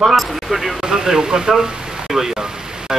ऐं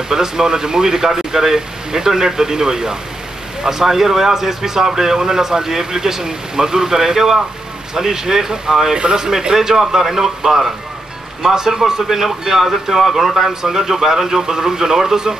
प्लस में हुनजी मूवी रिकॉर्डिंग करे इंटरनेट ते ॾिनी वई आहे असां हींअर वियासीं एस पी साहिब हुननि असांजी एप्लीकेशन मंज़ूर करे कयो आहे सनी शेख ऐं प्लस में टे जवाबदार हिन वक़्तु ॿार आहिनि मां सिर्फ़ु और सिर्फ़ु हिन वक़्तु हाज़िर थियो आहियां घणो टाइम संगत जो ॿाहिरि जो बुज़ुर्ग जो न वठंदुसि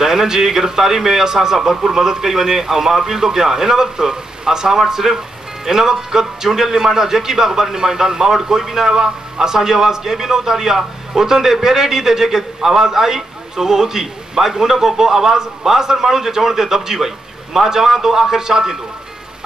त हिननि जी गिरफ़्तारी में असां सां भरपूर मदद कई वञे ऐं मां अपील थो कयां हिन वक़्तु असां वटि सिर्फ़ु वक्त वक़्तु चूंडियल निमाईंदा जेकी बि अख़बार निमाईंदा आहिनि मां वटि कोई बि न आयो आहे असांजी आवाज़ु कंहिं बि न उथारी आहे उथंदे पहिरें ॾींहं ते जेके आवाज़ आई सो उहो उथी बाक़ी उनखां पोइ आवाज़ु बासर माण्हुनि जे चवण ते दॿजी वई मां चवां थो आख़िर छा थींदो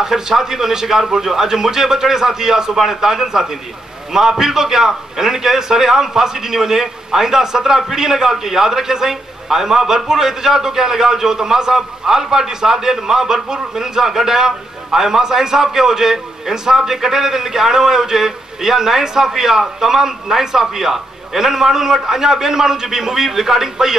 आख़िर छा थींदो निशिकारपुर जो अॼु मुंहिंजे बचड़े सां थी आहे सुभाणे तव्हांजनि सां थींदी मां अपील थो कयां हिननि खे सरे आम ॾिनी वञे आईंदा सत्रहं पीढ़ी हिन ॻाल्हि खे यादि रखे साईं ऐं मां भरपूर इतिजाज थो कयां हिन ॻाल्हि जो त मां सां आल पार्टी साथ ॾियनि मां भरपूर हिननि सां गॾु आहियां ऐं मां सां इंसाफ़ कयो हुजे इंसाफ़ जे कॾहिं आणियो वियो हुजे इहा ना इंसाफ़ी आहे तमामु ना इंसाफ़ी आहे इन्हनि माण्हुनि वटि अञा ॿियनि माण्हुनि जी बि मूवी रिकॉर्डिंग पई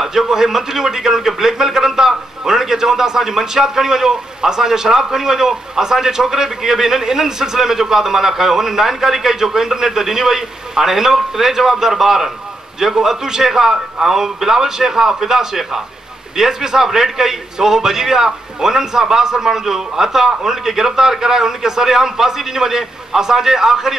आहे जेको हे मंथलियूं वठी करे उन्हनि खे ब्लैक मेल करनि था हुननि खे चवनि था असांजी मंशियात खणी वञो असांजो शराबु खणी वञो असांजे छोकिरे बि हिननि इन्हनि सिलसिले में जेको आहे माना खयों हुननि नाइनकारी कई जेको इंटरनेट ते ॾिनी वई हाणे हिन वक़्तु टे जवाबदार ॿार आहिनि जेको अतु शेख आहे ऐं बिलावल शेख आहे फिदा शेख आहे डी एस पी साहिबु रेड कई सो सोहो भॼी विया हुननि सां बासर माण्हुनि जो हथ आहे हुननि खे गिरफ़्तार कराए हुननि खे सरे आम फासी ॾिनी वञे असांजे आख़िरी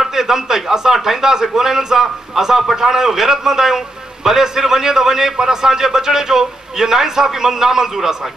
मरते दम ताईं असां ठाहींदासीं कोन हिननि सां असां पठाण जो गैरतमंद आहियूं भले सिर वञे त वञे पर असांजे बचड़े जो इहो नाइंसाफ़ी नामंज़ूरु आहे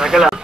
असांखे